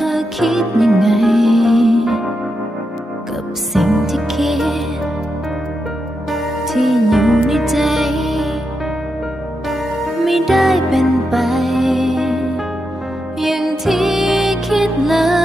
ธอคิดยังไง กับสิ่งที่คิด ที่อยู่ในใจ ไม่ได้เป็นไป อย่างที่คิดเลย